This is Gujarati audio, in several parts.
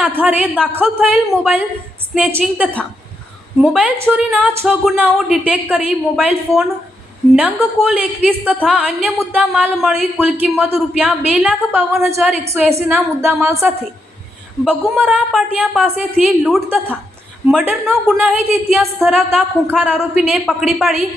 દાખલ થયેલ મોબાઈલ સ્નેચિંગ તથા મોબાઈલ ચોરીના છ ગુનાઓ ડિટેક્ટ કરી મોબાઈલ ફોન, નંગ કોલ એકવીસ તથા અન્ય મુદ્દા માલ મળી કુલ કિંમત રૂપિયા બે લાખ બાવન હજાર એકસો એંસીના મુદ્દામાલ સાથે. બગુમરા પાટિયા પાસેથી લૂંટ તથા મર્ડરનો ગુનાહિત ઇતિહાસ ધરાવતા ખૂંખાર આરોપીને પકડી પાડી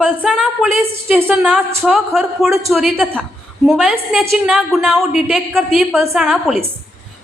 પલસાણા પોલીસ સ્ટેશનના છ ઘરફોડ ચોરી તથા મોબાઈલ સ્નેચિંગના ગુનાઓ ડિટેક્ટ કરતી પલસાણા પોલીસ.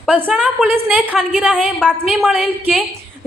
પલસાણા પોલીસને ખાનગી રાહે બાતમી મળેલ કે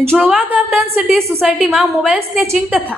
જોડવા ગાર્ડન સિટી સોસાયટીમાં મોબાઈલ સ્નેચિંગ તથા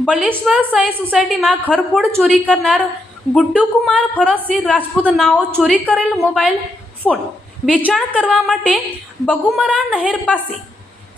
બલેશ્વર સાઈ સોસાયટીમાં ઘરફોડ ચોરી કરનાર ગુડ્ડુકુમાર ફરસસિંહ રાજપૂત નાઓ ચોરી કરેલ મોબાઈલ ફોન વેચાણ કરવા માટે બગુમરા નહેર પાસે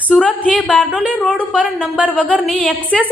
સુરતથી બારડોલી રોડ પર નંબર વગરની એક્સેસ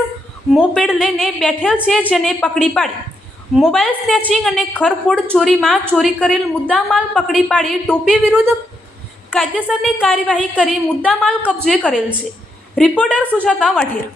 મોપેડ લઈને બેઠેલ છે જેને પકડી પાડી. મોબાઈલ સ્નેચિંગ અને ખરફોડ ચોરીમાં ચોરી કરેલ મુદ્દામાલ પકડી પાડી ટોપી વિરુદ્ધ કાયદેસરની કાર્યવાહી કરી મુદ્દામાલ કબજે કરેલ છે. રિપોર્ટર સુજાતા વાઢેર